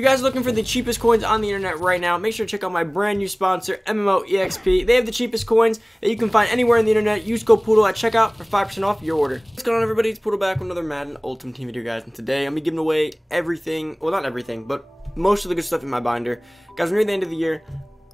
you guys are looking for the cheapest coins on the internet right now, make sure to check out my brand new sponsor, MMO EXP. They have the cheapest coins that you can find anywhere on the internet. Use code Poodle at checkout for 5% off your order. What's going on everybody? It's Poodle back with another Madden Ultimate Team video guys. And today I'm going to be giving away everything, well not everything, but most of the good stuff in my binder. Guys, we're near the end of the year.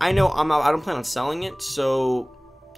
I know I'm out, I don't plan on selling it, so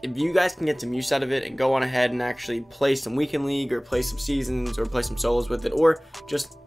if you guys can get some use out of it and go on ahead and actually play some weekend league or play some seasons or play some solos with it or just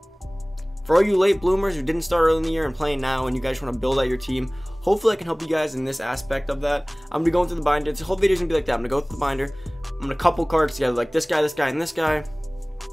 for all you late bloomers who didn't start early in the year and playing now and you guys want to build out your team, hopefully I can help you guys in this aspect of that. I'm going to go into the binder. This whole video is going to be like that. I'm going to go through the binder. I'm going to couple cards together like this guy, this guy, and this guy.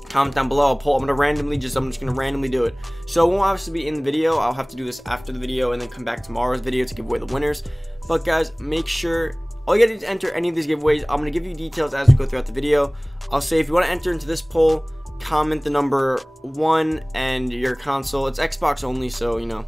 Comment down below. I'll pull. I'm going to randomly just, I'm just going to randomly do it. So it won't obviously be in the video. I'll have to do this after the video and then come back tomorrow's video to give away the winners. But guys, make sure all you gotta do to enter any of these giveaways. I'm gonna give you details as we go throughout the video. I'll say if you want to enter into this poll, comment the number one and your console. It's Xbox only, so you know,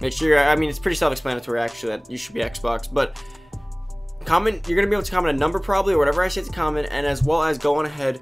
make sure. I mean, it's pretty self-explanatory actually that you should be Xbox, but comment. You're gonna be able to comment a number probably or whatever I say to comment, and as well as go on ahead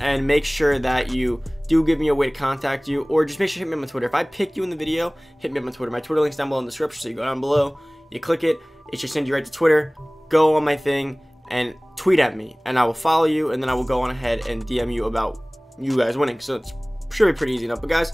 and make sure that you do give me a way to contact you, or just make sure to hit me on my Twitter. If I pick you in the video, hit me on my Twitter. My Twitter link's down below in the description, so you go down below, you click it, it should send you right to Twitter. Go on my thing and tweet at me and I will follow you and then I will go on ahead and DM you about you guys winning. So it's should be pretty easy enough. But guys,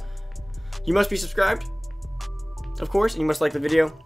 you must be subscribed, of course, and you must like the video.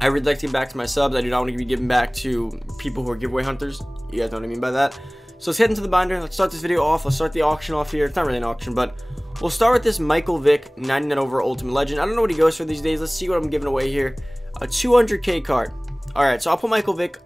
I really like to get back to my subs. I do not want to be giving back to people who are giveaway hunters. You guys know what I mean by that. So let's head into the binder. Let's start this video off. Let's start the auction off here. It's not really an auction, but we'll start with this Michael Vick 99 over Ultimate Legend. I don't know what he goes for these days. Let's see what I'm giving away here. A 200k card. All right, so I'll put Michael Vick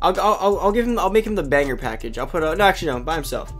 I'll, I'll, I'll give him, I'll make him the banger package. I'll put a, no, actually, no, by himself.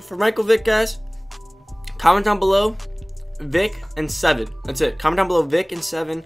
For Michael Vick, guys, comment down below, Vick and 7. That's it. Comment down below, Vick and 7.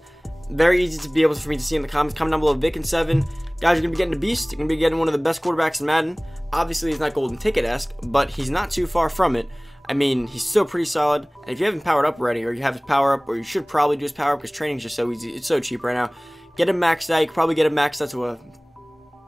Very easy to be able for me to see in the comments. Comment down below, Vick and 7. Guys, you're going to be getting a beast. You're going to be getting one of the best quarterbacks in Madden. Obviously, he's not golden ticket-esque, but he's not too far from it. I mean, he's still pretty solid. And if you haven't powered up already, or you have his power up, or you should probably do his power up because training's just so easy. It's so cheap right now. Get him maxed out. You could probably get him maxed out to a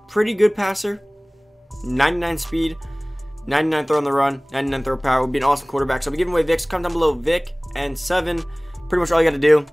pretty good passer. 99 speed, 99 throw on the run, 99 throw power. Would be an awesome quarterback. So I'll be giving away Vick. So comment down below Vick and 7. Pretty much all you got to do.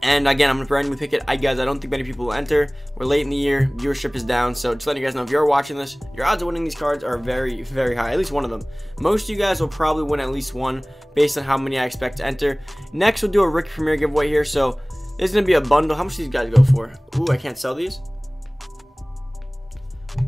And again, I'm going to randomly pick it. I guys, I don't think many people will enter. We're late in the year. Viewership is down. So just letting you guys know, if you're watching this, your odds of winning these cards are very, very high. At least one of them. Most of you guys will probably win at least one based on how many I expect to enter. Next, we'll do a Rookie Premier giveaway here. So this is going to be a bundle. How much these guys go for? Ooh, I can't sell these.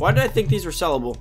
Why did I think these were sellable?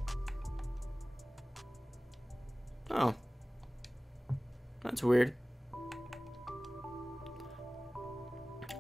Oh. That's weird.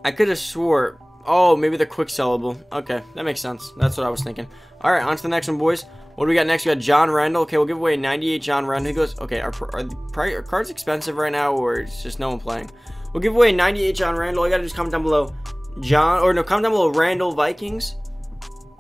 I could have swore. Oh, maybe they're quick sellable. Okay, that makes sense. That's what I was thinking. All right, on to the next one, boys. What do we got next? We got John Randle. Okay, we'll give away 98 John Randle. He goes, okay, are, are, are cards expensive right now or it's just no one playing? We'll give away 98 John Randle. I got to just comment down below. John, or no, comment down below Randle Vikings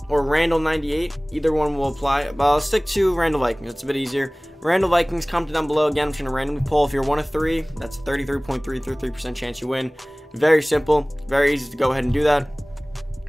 or Randle 98. Either one will apply. But I'll stick to Randle Vikings. It's a bit easier. Randle Vikings, comment down below. Again, I'm just going to randomly pull. If you're one of three, that's a 33.333% chance you win. Very simple. Very easy to go ahead and do that.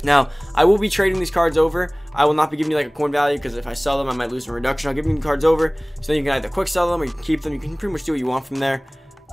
Now, I will be trading these cards over. I will not be giving you like a coin value because if I sell them, I might lose in reduction. I'll give you the cards over so then you can either quick sell them or you can keep them. You can pretty much do what you want from there.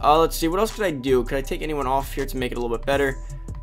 Uh, let's see. What else could I do? Could I take anyone off here to make it a little bit better?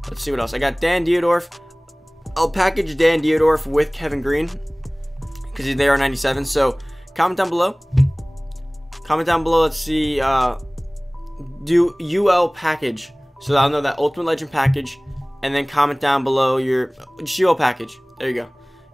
Let's see what else. I got Dan Dierdorf. I'll package Dan Dierdorf with Kevin Greene because they are 97. So comment down below. Comment down below. Let's see. Uh, do UL package. So I'll know that Ultimate Legend package. And then comment down below your UL package. There you go.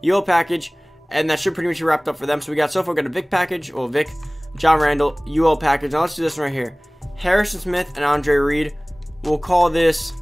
UL package. And that should pretty much be wrapped up for them. So we got so far we got a Vick package. Well, Vick, John Randle, UL package. Now let's do this one right here. Harrison Smith and Andre Reed. We'll call this.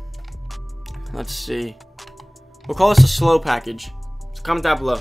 Let's see. We'll call this a slow package. So comment down below.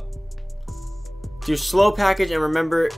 Do slow package and remember,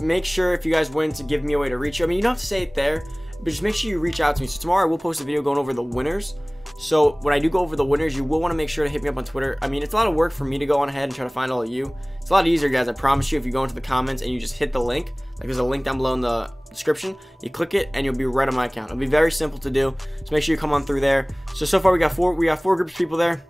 make sure if you guys win to give me a way to reach you. I mean, you don't have to say it there, but just make sure you reach out to me. So tomorrow I will post a video going over the winners. So when I do go over the winners, you will want to make sure to hit me up on Twitter. I mean, it's a lot of work for me to go on ahead and try to find all of you. It's a lot easier, guys. I promise you, if you go into the comments and you just hit the link, like there's a link down below in the description, you click it and you'll be right on my account. It'll be very simple to do. So make sure you come on through there. So so far we got four we got four groups of people there.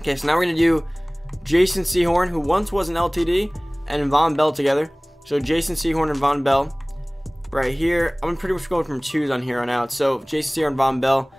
Okay, so now we're going to do Jason Sehorn, who once was an LTD, and Vonn Bell together. So Jason Sehorn and Vonn Bell. right here. I'm pretty much going from twos on here on out. So Jason and Vonn Bell.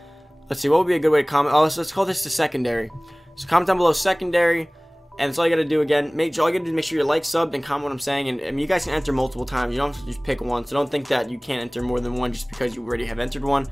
Let's see, what would be a good way to comment? Oh, let's, let's call this the secondary. So comment down below secondary. And that's all you gotta do again. Make all you gotta do is make sure you like, sub, and comment what I'm saying. And I mean, you guys can enter multiple times. You don't have to just pick one. So don't think that you can't enter more than one just because you already have entered one.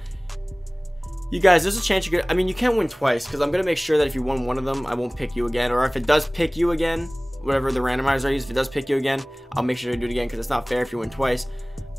You guys, there's a chance you could. I mean, you can't win twice because I'm gonna make sure that if you won one of them, I won't pick you again. Or if it does pick you again, whatever the randomizer I use, if it does pick you again, I'll make sure to do it again because it's not fair if you win twice.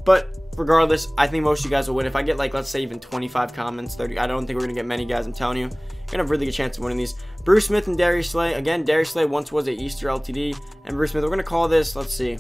But regardless, I think most of you guys will win. If I get like, let's say even 25 comments, 30, I don't think we're going to get many guys, I'm telling you. You're going to have a really good chance of winning these. Bruce Smith and Darius Slay. Again, Darius Slay once was a Easter LTD. And Bruce Smith, we're going to call this, let's see.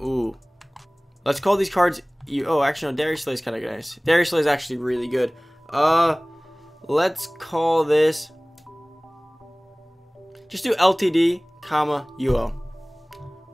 Ooh. Let's call these cards, you, oh, actually, no, Darius is kind of nice. Darius is actually really good. Uh, let's call this, just do LTD, comma, UL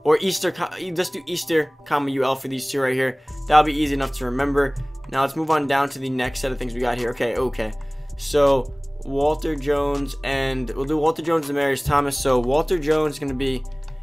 or Easter, just do Easter, comma UL for these two right here. That'll be easy enough to remember. Now let's move on down to the next set of things we got here. Okay, okay. So Walter Jones and we'll do Walter Jones, Demaryius Thomas. So Walter Jones is going to be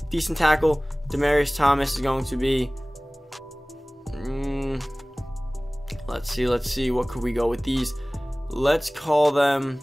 decent tackle. Demaryius Thomas is going to be. Mm, let's see, let's see. What could we go with these? Let's call them.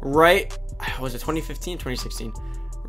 Right, was it 2015, 2016?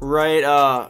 Right, uh,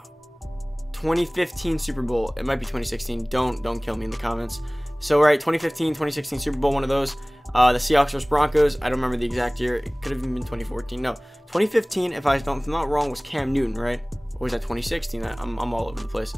2015 Super Bowl. It might be 2016. Don't don't kill me in the comments. So right, 2015, 2016 Super Bowl, one of those. Uh, the Seahawks versus Broncos. I don't remember the exact year. It could have even been 2014. No, 2015. If I don't, if I'm not wrong, was Cam Newton, right? Or was that 2016? I'm I'm all over the place.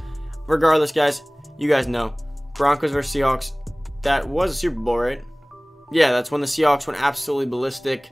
Regardless, guys, you guys know Broncos versus Seahawks. That was a Super Bowl, right? Yeah, that's when the Seahawks went absolutely ballistic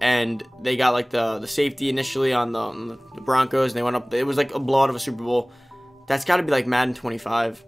and they got like the the safety initially on the, on the Broncos, and they went up. It was like a blowout of a Super Bowl. That's got to be like Madden 25.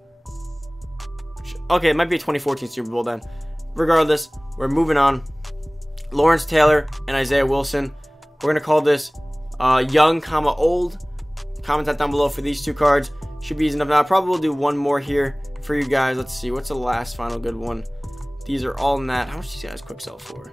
Okay, it might be a 2014 Super Bowl then. Regardless, we're moving on. Lawrence Taylor and Isaiah Wilson. We're gonna call this uh, young, comma old. Comment that down below for these two cards. Should be easy enough. Now I probably will do one more here for you guys. Let's see. What's the last final good one? These are all in that. How much you guys quick sell for?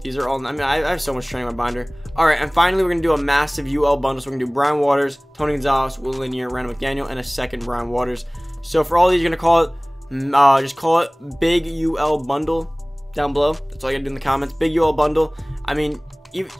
These are all, I mean, I, I have so much training in my binder. All right, and finally, we're to do a massive UL bundle. So we're to do Brian Waters, Tony Gonzalez, Will Lanier, Randall McDaniel, and a second Brian Waters. So for all these, you're to call it, mm, uh, just call it Big UL Bundle down below. That's all you got to do in the comments. Big UL Bundle. I mean,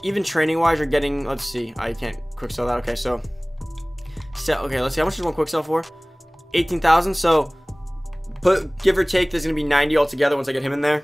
even training-wise, you're getting, let's see. I can't quick sell that. Okay, so, so okay, let's see. How much does one quick sell for? 18,000. So, put give or take, there's going to be 90 altogether once I get him in there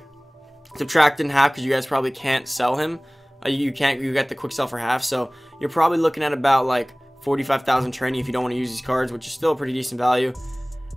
subtract in half because you guys probably can't sell him. Uh, you can't, you get the quick sell for half. So you're probably looking at about like 45,000 training if you don't want to use these cards, which is still a pretty decent value.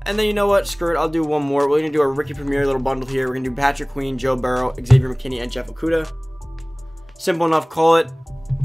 And then you know what? Screw it. I'll do one more. We're going to do a Rookie Premier little bundle here. We're going to do Patrick Queen, Joe Burrow, Xavier McKinney, and Jeff Okudah. Simple enough. Call it,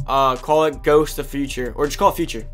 uh, call it Ghost of Future, or just call it Future.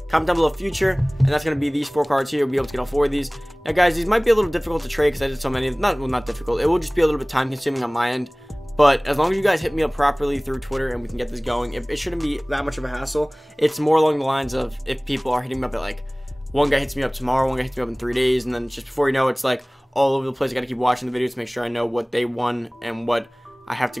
Comment down below Future, and that's going to be these four cards here. We'll be able to get all four of these. Now, guys, these might be a little difficult to trade because I did so many. Not, well, not difficult. It will just be a little bit time consuming on my end. But as long as you guys hit me up properly through Twitter and we can get this going, it, it shouldn't be that much of a hassle. It's more along the lines of if people are hitting me up at like, one guy hits me up tomorrow, one guy hits me up in three days, and then just before you know, it's like all over the place. I got to keep watching the videos to make sure I know what they won and what I have to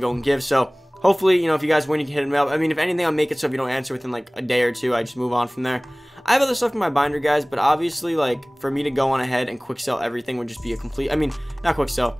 go and give. So hopefully, you know, if you guys win, you can hit me up. I mean, if anything, I'll make it so if you don't answer within like a day or two, I just move on from there. I have other stuff in my binder, guys, but obviously, like, for me to go on ahead and quick sell everything would just be a complete, I mean, not quick sell.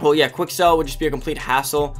Well, yeah, quick sell would just be a complete hassle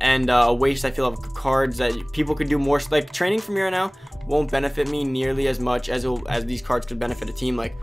and uh, a waste, I feel, of cards that people could do more. Like, training from here now won't benefit me nearly as much as, as these cards could benefit a team. Like,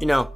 you know,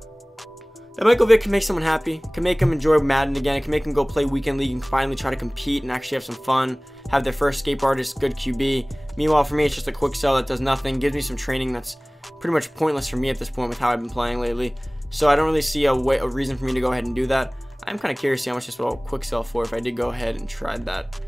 that Michael Vick can make someone happy, can make them enjoy Madden again, can make them go play Weekend League and finally try to compete and actually have some fun, have their first escape artist, good QB. Meanwhile, for me, it's just a quick sell that does nothing, gives me some training that's pretty much pointless for me at this point with how I've been playing lately. So I don't really see a way, a reason for me to go ahead and do that. I'm kind of curious to see how much this will quick sell for if I did go ahead and try that.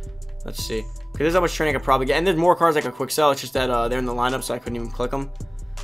Let's see. Because there's how much training I could probably get. And there's more cards I could quick sell. It's just that uh, they're in the lineup, so I couldn't even click them.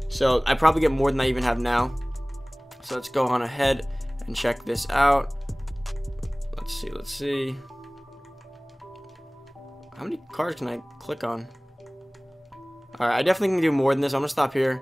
So I probably get more than I even have now. So let's go on ahead and check this out. Let's see, let's see. How many cards can I click on? Alright, I definitely can do more than this. I'm to stop here.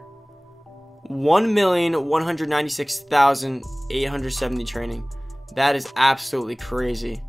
1,196,870 training. That is absolutely crazy.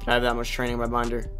Can I have that much training in my binder?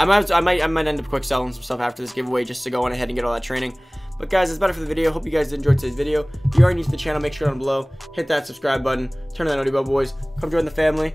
I might, I might, I might end up quick selling some stuff after this giveaway just to go on ahead and get all that training. But guys, that's about it for the video. Hope you guys did enjoy today's video. If you are new to the channel, make sure down below, hit that subscribe button, turn on that notification bell, boys. Come join the family.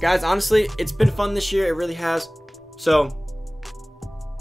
Guys, honestly, it's been fun this year. It really has. So,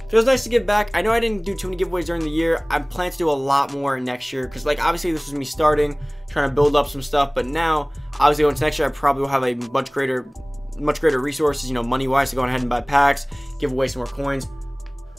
feels nice to give back. I know I didn't do too many giveaways during the year. I plan to do a lot more next year because, like, obviously this was me starting, trying to build up some stuff. But now, obviously, going to next year, I probably will have a much greater, much greater resources, you know, money-wise, to go ahead and buy packs, give away some more coins.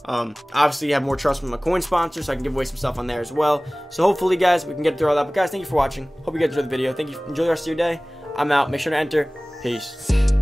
Um, obviously, you have more trust from my coin sponsor, so I can give away some stuff on there as well. So hopefully, guys, we can get through all that. But guys, thank you for watching. Hope you guys enjoyed the video. Thank you. Enjoy the rest of your day. I'm out. Make sure to enter. Peace.